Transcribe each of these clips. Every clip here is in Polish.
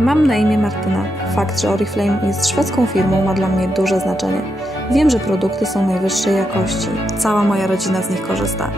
Mam na imię Martyna. Fakt, że Oriflame jest szwedzką firmą ma dla mnie duże znaczenie. Wiem, że produkty są najwyższej jakości. Cała moja rodzina z nich korzysta.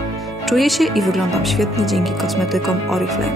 Czuję się i wyglądam świetnie dzięki kosmetykom Oriflame.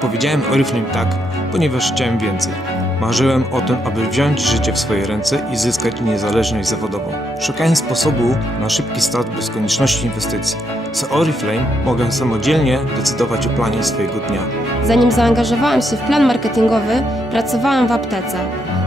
Powiedziałem Oriflame tak, ponieważ chciałem więcej. Marzyłem o tym, aby wziąć życie w swoje ręce i zyskać niezależność zawodową. Szukałem sposobu na szybki start bez konieczności inwestycji. Z Oriflame mogę samodzielnie decydować o planie swojego dnia. Zanim zaangażowałam się w plan marketingowy, pracowałam w aptece.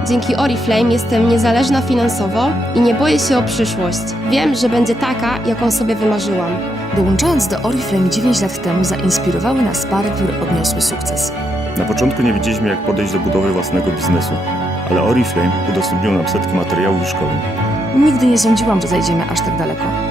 Dzięki Oriflame jestem niezależna finansowo i nie boję się o przyszłość. Wiem, że będzie taka, jaką sobie wymarzyłam. Dołączając do Oriflame 9 lat temu zainspirowały nas pary, które odniosły sukces. Na początku nie wiedzieliśmy, jak podejść do budowy własnego biznesu, ale Oriflame udostępnił nam setki materiałów i szkoleń. Nigdy nie sądziłam, że zajdziemy aż tak daleko.